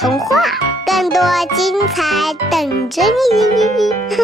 童话，更多精彩等着你！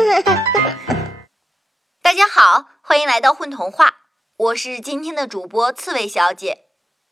大家好，欢迎来到混童话，我是今天的主播刺猬小姐。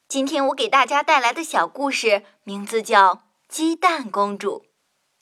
今天我给大家带来的小故事名字叫《鸡蛋公主》，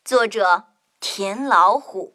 作者田老虎。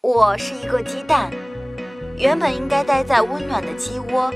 我是一个鸡蛋，原本应该待在温暖的鸡窝，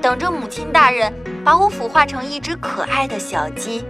等着母亲大人把我孵化成一只可爱的小鸡。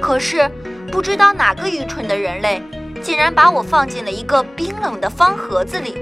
可是，不知道哪个愚蠢的人类，竟然把我放进了一个冰冷的方盒子里。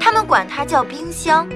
他们管它叫冰箱，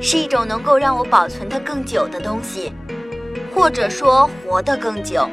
是一种能够让我保存的更久的东西，或者说活得更久。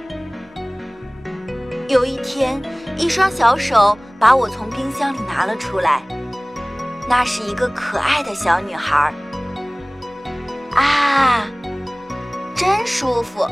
有一天，一双小手把我从冰箱里拿了出来，那是一个可爱的小女孩。啊，真舒服，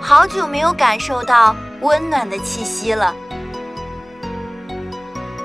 好久没有感受到温暖的气息了。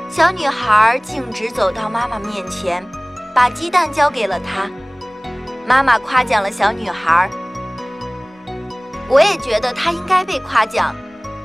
小女孩径直走到妈妈面前，把鸡蛋交给了她。妈妈夸奖了小女孩，我也觉得她应该被夸奖，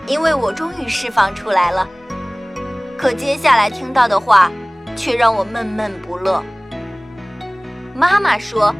因为我终于释放出来了。可接下来听到的话，却让我闷闷不乐。妈妈说：“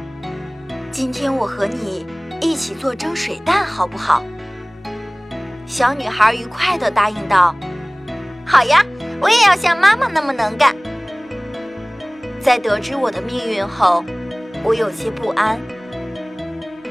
今天我和你一起做蒸水蛋，好不好？”小女孩愉快地答应道：“好呀。”我也要像妈妈那么能干。在得知我的命运后，我有些不安。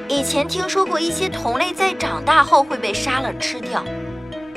以前听说过一些同类在长大后会被杀了吃掉，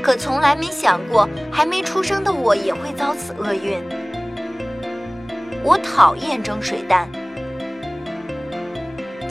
可从来没想过还没出生的我也会遭此厄运。我讨厌蒸水蛋。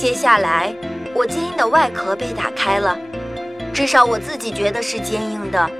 接下来，我坚硬的外壳被打开了，至少我自己觉得是坚硬的。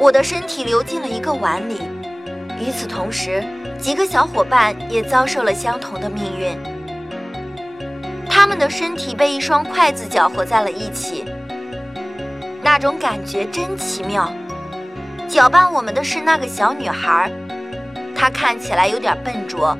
我的身体流进了一个碗里，与此同时，几个小伙伴也遭受了相同的命运。他们的身体被一双筷子搅和在了一起，那种感觉真奇妙。搅拌我们的是那个小女孩，她看起来有点笨拙。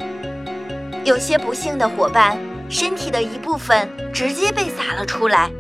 有些不幸的伙伴，身体的一部分直接被撒了出来，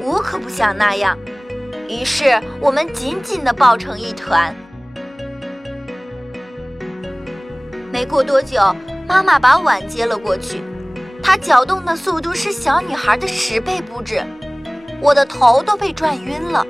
我可不想那样。于是我们紧紧地抱成一团。没过多久，妈妈把碗接了过去，她搅动的速度是小女孩的十倍不止，我的头都被转晕了。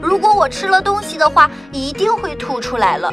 如果我吃了东西的话，一定会吐出来了。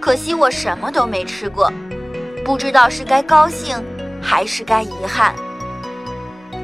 可惜我什么都没吃过，不知道是该高兴还是该遗憾。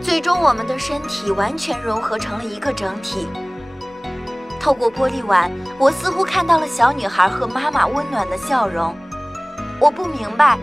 最终，我们的身体完全融合成了一个整体。透过玻璃碗，我似乎看到了小女孩和妈妈温暖的笑容。我不明白，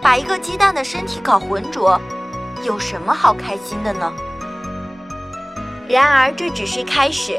把一个鸡蛋的身体搞浑浊，有什么好开心的呢？然而这只是开始。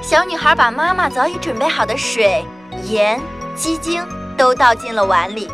小女孩把妈妈早已准备好的水、盐、鸡精都倒进了碗里。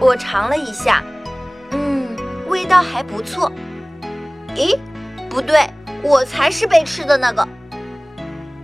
我尝了一下，倒还不错。咦，不对，我才是被吃的那个。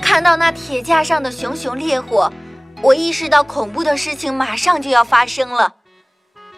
看到那铁架上的熊熊烈火，我意识到恐怖的事情马上就要发生了。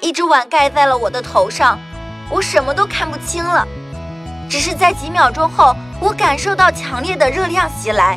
一只碗盖在了我的头上，我什么都看不清了。只是在几秒钟后，我感受到强烈的热量袭来，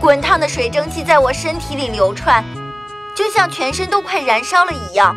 滚烫的水蒸气在我身体里流窜，就像全身都快燃烧了一样。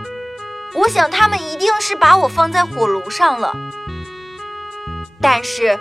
我想他们一定是把我放在火炉上了，但是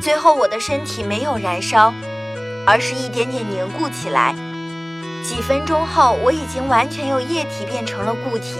最后我的身体没有燃烧。而是一点点凝固起来。几分钟后，我已经完全由液体变成了固体。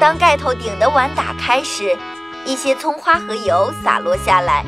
当盖头顶的碗打开时，一些葱花和油洒落下来，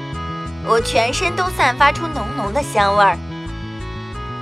我全身都散发出浓浓的香味儿。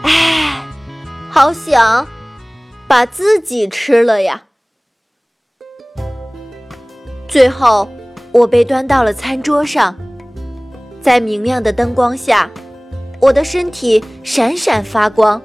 唉，好想把自己吃了呀！最后，我被端到了餐桌上，在明亮的灯光下。我的身体闪闪发光，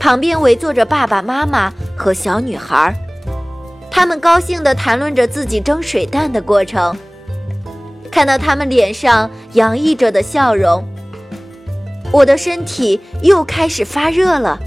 旁边围坐着爸爸妈妈和小女孩，他们高兴地谈论着自己蒸水蛋的过程。看到他们脸上洋溢着的笑容，我的身体又开始发热了。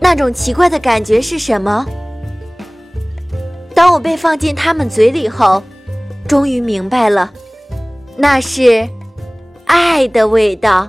那种奇怪的感觉是什么？当我被放进他们嘴里后，终于明白了，那是爱的味道。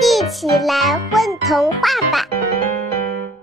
一起来混童话吧！